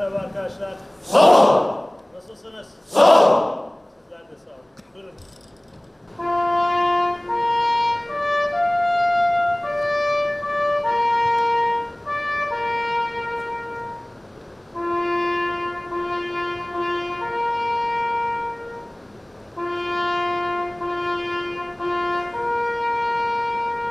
Merhaba arkadaşlar. Sağ ol. Nasılsınız? Sağ ol. Sizler de sağ olun. Buyurun.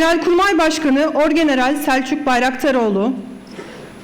Genelkurmay Başkanı Orgeneral Selçuk Bayraktaroğlu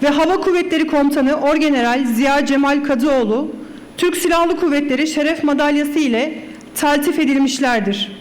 ve Hava Kuvvetleri Komutanı Orgeneral Ziya Cemal Kadıoğlu, Türk Silahlı Kuvvetleri Şeref Madalyası ile taltif edilmişlerdir.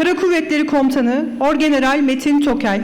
Kara Kuvvetleri Komutanı Orgeneral Metin Tokel,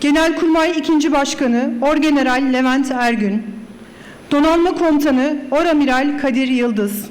Genelkurmay 2. Başkanı Orgeneral Levent Ergün, Donanma Komutanı Oramiral Kadir Yıldız,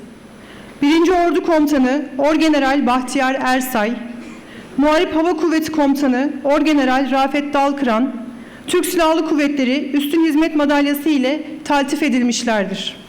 1. Ordu Komutanı Orgeneral Bahtiyar Ersay, Muharip Hava Kuvveti Komutanı Orgeneral Rafet Dalkıran, Türk Silahlı Kuvvetleri Üstün Hizmet Madalyası ile taltif edilmişlerdir.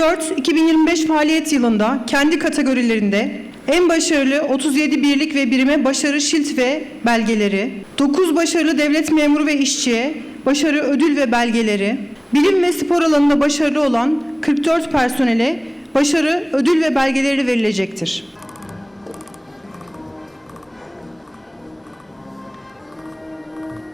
...2024-2025 faaliyet yılında kendi kategorilerinde en başarılı 37 birlik ve birime başarı şilt ve belgeleri, 9 başarılı devlet memuru ve işçiye başarı ödül ve belgeleri, bilim ve spor alanında başarılı olan 44 personele başarı ödül ve belgeleri verilecektir.